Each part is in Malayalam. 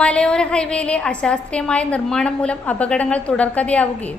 മലയോര ഹൈവേയിലെ അശാസ്ത്രീയമായ നിർമ്മാണം മൂലം അപകടങ്ങൾ തുടർക്കഥയാവുകയും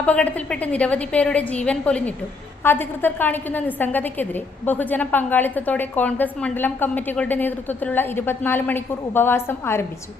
അപകടത്തിൽപ്പെട്ട് നിരവധി പേരുടെ ജീവൻ പൊലിഞ്ഞിട്ടും അധികൃതർ കാണിക്കുന്ന നിസ്സംഗതയ്ക്കെതിരെ ബഹുജന പങ്കാളിത്തത്തോടെ കോൺഗ്രസ് മണ്ഡലം കമ്മിറ്റികളുടെ നേതൃത്വത്തിലുള്ള ഇരുപത്തിനാല് മണിക്കൂർ ഉപവാസം ആരംഭിച്ചു.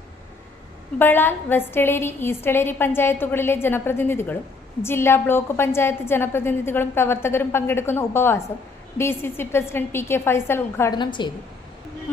ബളാൽ വെസ്റ്റളേരി ഈസ്റ്റളേരി പഞ്ചായത്തുകളിലെ ജനപ്രതിനിധികളും ജില്ലാ ബ്ലോക്ക് പഞ്ചായത്ത് ജനപ്രതിനിധികളും പ്രവർത്തകരും പങ്കെടുക്കുന്ന ഉപവാസം D C C president P K Faisal ഉദ്ഘാടനം ചെയ്തു.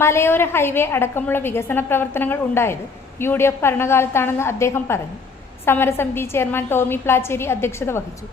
മലയോര ഹൈവേ അടക്കമുള്ള വികസന പ്രവർത്തനങ്ങൾ ഉണ്ടായത് യു ഡി എഫ് ഭരണകാലത്താണെന്ന് അദ്ദേഹം പറഞ്ഞു. സമരസമിതി ചെയർമാൻ ടോമി പ്ലാച്ചേരി അധ്യക്ഷത വഹിച്ചു.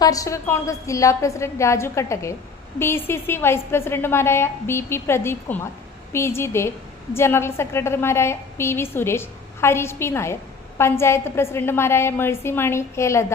കർഷക കോൺഗ്രസ് ജില്ലാ president Raju Kattake D C C vice പ്രസിഡന്റുമാരായ B P Pradeep Kumar P G Dev general സെക്രട്ടറിമാരായ P V Suresh Harish P Nair panchayat പ്രസിഡന്റുമാരായ മേഴ്സി മണി എ ലത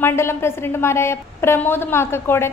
മണ്ഡലം പ്രസിഡന്റുമാരായ Pramod Makkakkodan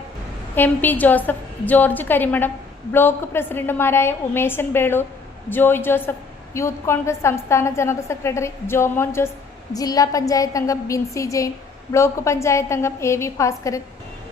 M P Joseph George Karimadam block പ്രസിഡന്റുമാരായ ഉമേശൻ ബേളൂർ ജോയ് ജോസഫ് യൂത്ത് കോൺഗ്രസ് സംസ്ഥാന ജനറൽ സെക്രട്ടറി ജോമോൻ ജോസ് ജില്ലാ പഞ്ചായത്ത് അംഗം ബിൻസി ജെയിൻ ബ്ലോക്ക് പഞ്ചായത്ത് അംഗം A V Bhaskaran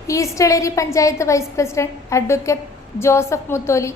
East Eleri panchayat vice president advocate Joseph Mutholi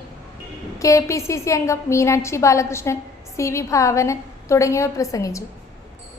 K P C C അംഗം മീനാക്ഷി ബാലകൃഷ്ണൻ സി വി ഭാവനൻ തുടങ്ങിയവർ പ്രസംഗിച്ചു.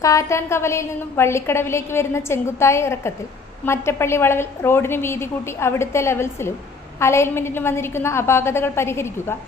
കാറ്റാൻ കവലയിൽ നിന്നും വള്ളിക്കടവിലേക്ക് വരുന്ന ചെങ്കുത്തായ ഇറക്കത്തിൽ മറ്റപ്പള്ളി വളവിൽ റോഡിന് വീതി കൂട്ടി അവിടുത്തെ ലെവൽസിലും അലൈൻമെന്റിന് വന്നിരിക്കുന്ന അപാകതകൾ പരിഹരിക്കുക.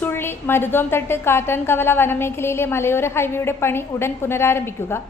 ചുള്ളി മരുതോം തട്ട് കാറ്റാൻ കവല വനമേഖലയിലെ മലയോര ഹൈവേയുടെ പണി ഉടൻ പുനരാരംഭിക്കുക.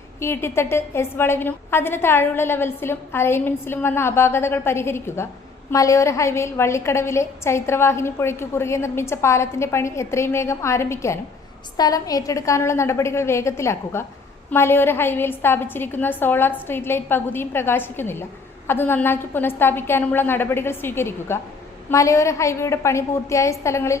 ഈട്ടിത്തട്ട് എസ് വളവിനും അതിന് താഴെയുള്ള ലെവൽസിലും അലൈൻമെന്റ്സിലും വന്ന അപാകതകൾ പരിഹരിക്കുക. മലയോര ഹൈവേയിൽ വള്ളിക്കടവിലെ ചൈത്രവാഹിനി പുഴയ്ക്ക് കുറുകെ നിർമ്മിച്ച പാലത്തിന്റെ പണി എത്രയും വേഗം ആരംഭിക്കാനും സ്ഥലം ഏറ്റെടുക്കാനുള്ള നടപടികൾ വേഗത്തിലാക്കുക. മലയോര ഹൈവേയിൽ സ്ഥാപിച്ചിരിക്കുന്ന സോളാർ സ്ട്രീറ്റ് ലൈറ്റ് പകുതിയും പ്രകാശിക്കുന്നില്ല. അത് നന്നാക്കി പുനഃസ്ഥാപിക്കാനുമുള്ള നടപടികൾ സ്വീകരിക്കുക. മലയോര ഹൈവേയുടെ പണി പൂർത്തിയായ സ്ഥലങ്ങളിൽ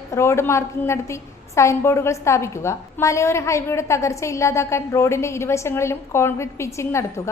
റോഡ് മാർക്കിംഗ് നടത്തി സൈൻ ബോർഡുകൾ സ്ഥാപിക്കുക. മലയോര ഹൈവേയുടെ തകർച്ച ഇല്ലാതാക്കാൻ റോഡിന്റെ ഇരുവശങ്ങളിലും കോൺക്രീറ്റ് പിച്ചിംഗ് നടത്തുക.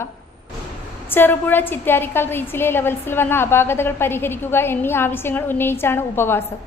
ചെറുപുഴ ചിറ്റാരിക്കാൽ റീച്ചിലെ ലെവൽസിൽ വന്ന അപാകതകൾ പരിഹരിക്കുക എന്നീ ആവശ്യങ്ങൾ ഉന്നയിച്ചാണ് ഉപവാസം.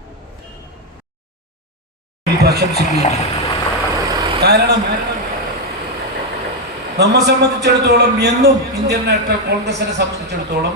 നമ്മെ സംബന്ധിച്ചിടത്തോളം എന്നും ഇന്ത്യൻ നാഷണൽ കോൺഗ്രസിനെ സംബന്ധിച്ചിടത്തോളം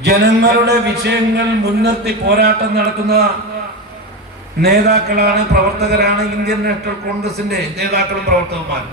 ജനങ്ങളുടെ വിഷയങ്ങൾ മുൻനിർത്തി പോരാട്ടം നടത്തുന്ന നേതാക്കളാണ് പ്രവർത്തകരാണ് ഇന്ത്യൻ നാഷണൽ കോൺഗ്രസിന്റെ നേതാക്കളും പ്രവർത്തകന്മാരും.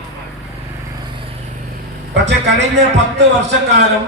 പക്ഷെ കഴിഞ്ഞ പത്ത് വർഷക്കാലം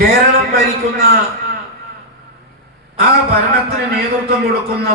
കേരളം ഭരിക്കുന്ന ആ ഭരണത്തിന് നേതൃത്വം കൊടുക്കുന്ന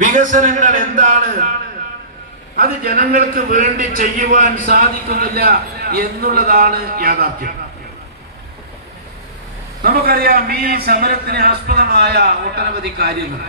വികസനങ്ങൾ എന്താണ്? അത് ജനങ്ങൾക്ക് വേണ്ടി ചെയ്യുവാൻ സാധിക്കുന്നില്ല എന്നുള്ളതാണ് യാഥാർത്ഥ്യം. നമുക്കറിയാം ഈ സമരത്തിന് ആസ്പദമായ ഒട്ടനവധി കാര്യങ്ങൾ.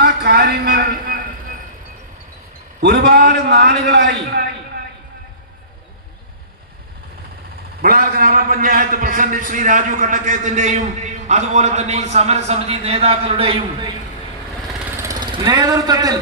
ആ കാര്യങ്ങൾ ഒരുപാട് നാളുകളായി. ബളാർ ഗ്രാമപഞ്ചായത്ത് പ്രസിഡന്റ് ശ്രീ രാജു കണ്ടക്കയത്തിന്റെയും അതുപോലെ തന്നെ ഈ സമരസമിതി നേതാക്കളുടെയും നേതൃത്വത്തിൽ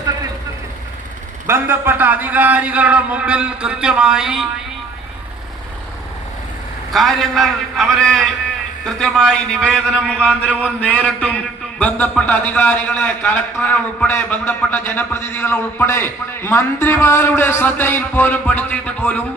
ബന്ധപ്പെട്ട അധികാരികളുടെ മുമ്പിൽ കൃത്യമായി കാര്യങ്ങൾ അവരെ കൃത്യമായി നിവേദനം മുഖാന്തരവും നേരിട്ടും ബന്ധപ്പെട്ട അധികാരികളെ കലക്ടറെ ഉൾപ്പെടെ ബന്ധപ്പെട്ട ജനപ്രതിനിധികളെ ഉൾപ്പെടെ മന്ത്രിമാരുടെ ശ്രദ്ധയിൽ പോലും പെടുത്തിയിട്ട് പോലും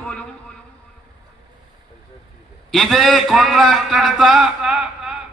ഇതേ കോൺട്രാക്ട് എടുത്ത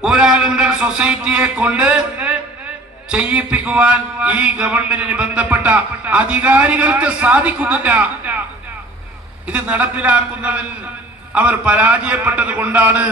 ഊരാലുങ്കൽ സൊസൈറ്റിയെ കൊണ്ട് ചെയ്യിപ്പിക്കുവാൻ ഈ ഗവൺമെന്റിന് ബന്ധപ്പെട്ട അധികാരികൾക്ക് സാധിക്കുന്നില്ല. ഇത് നടപ്പിലാക്കുന്നതിൽ അവർ പരാജയപ്പെട്ടത് കൊണ്ടാണ്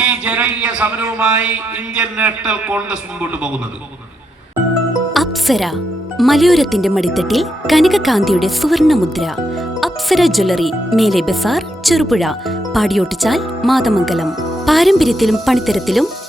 ഈ ജനകീയ സമരവുമായി ഇന്ത്യൻ നാഷണൽ കോൺഗ്രസ് മുമ്പോട്ട് പോകുന്നത്. അപ്സര മലയോരത്തിന്റെ മടിത്തട്ടിൽ കനകകാന്തിയുടെ സുവർണമുദ്ര. അപ്സര ജ്വല്ലറി മേലെ ബസാർ ചെറുപുഴ പാടിയോട്ടിച്ചാൽ മാതമംഗലം. പാരമ്പര്യത്തിലും പണിത്തരത്തിലും